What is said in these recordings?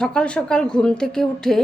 সকাল সকাল ঘুম থেকে উঠে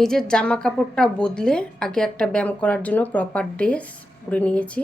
নিজের জামা কাপড়টা বদলে আগে একটা ব্যায়াম করার জন্য প্রপার ড্রেস পরে নিয়েছি।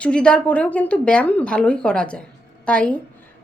চুড়িদার পরেও কিন্তু ব্যায়াম ভালোই করা যায়। তাই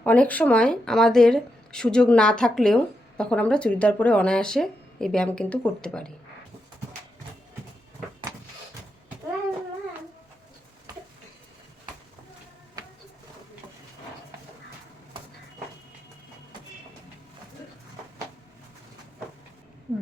অনেক সময় আমাদের সুযোগ না থাকলেও তখন আমরা চুড়িদার পরে অনায়াসে এই ব্যায়াম কিন্তু করতে পারি।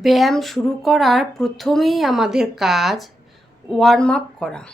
ব্যায়াম শুরু করার প্রথমেই আমাদের কাজ ওয়ার্ম আপ করা।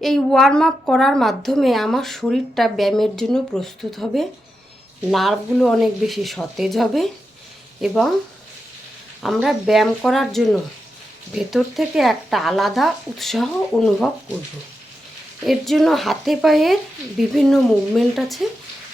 এই ওয়ার্ম আপ করার মাধ্যমে আমার শরীরটা ব্যায়ামের জন্য প্রস্তুত হবে নার্ভগুলো অনেক বেশি সতেজ হবে এবং আমরা ব্যায়াম করার জন্য ভেতর থেকে একটা আলাদা উৎসাহ অনুভব করব। এর জন্য হাতে পায়ের বিভিন্ন মুভমেন্ট আছে,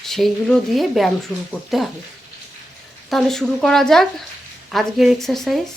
সেইগুলো দিয়ে ব্যায়াম শুরু করতে হবে। তাহলে শুরু করা যাক। আজকের এক্সারসাইজ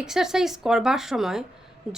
এক্সারসাইজ করবার সময়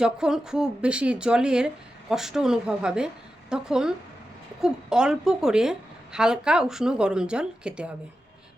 যখন খুব বেশি জলের কষ্ট অনুভব হবে, তখন খুব অল্প করে হালকা উষ্ণ গরম জল খেতে হবে।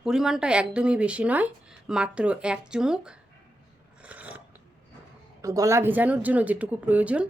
পরিমাণটা একদমই বেশি নয়, মাত্র এক চুমুক। গলা ভেজানোর জন্য যেটুকু প্রয়োজন,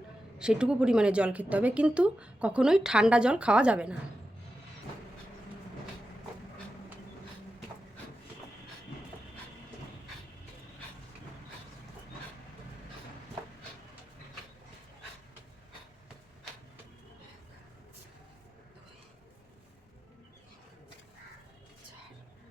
সেটুকু পরিমাণে জল খেতে হবে, কিন্তু কখনোই ঠান্ডা জল খাওয়া যাবে না।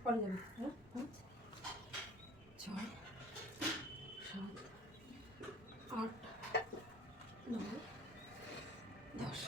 পরে যাবে হ্যাঁ? পাঁচ ছয় সাত আট নয় দশ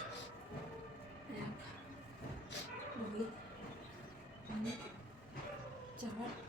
এক দুই তিন চার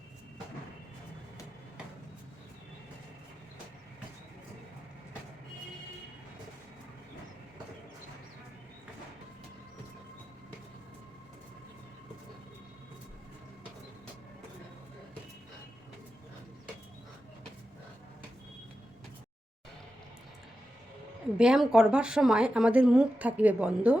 ব্যায়াম করবার সময় আমাদের মুখ থাকবে বন্ধ,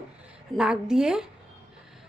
নাক দিয়ে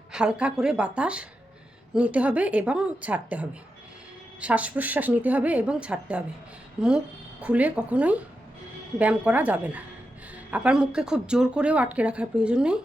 হালকা করে বাতাস নিতে হবে এবং ছাড়তে হবে। শ্বাস প্রশ্বাস নিতে হবে এবং ছাড়তে হবে। মুখ খুলে কখনোই ব্যায়াম করা যাবে না। আবার মুখকে খুব জোর করেও আটকে রাখার প্রয়োজন নেই।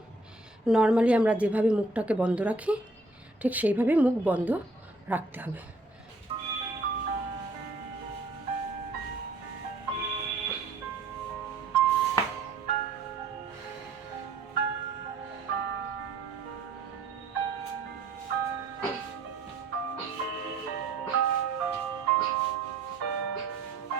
নর্মালি আমরা যেভাবে মুখটাকে বন্ধ রাখি, ঠিক সেইভাবে মুখ বন্ধ রাখতে হবে।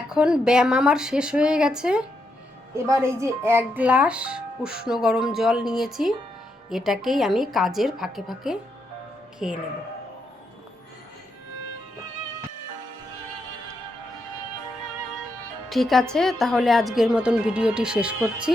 এখন ব্যায়াম আমার শেষ হয়ে গেছে। এবার এই যে এক গ্লাস উষ্ণ গরম জল নিয়েছি, এটাকেই আমি কাজের ফাঁকে ফাঁকে খেয়ে নেব। ঠিক আছে, তাহলে আজকের মতন ভিডিওটি শেষ করছি।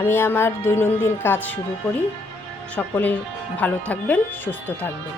আমি আমার দৈনন্দিন কাজ শুরু করি। সকলে ভালো থাকবেন, সুস্থ থাকবেন।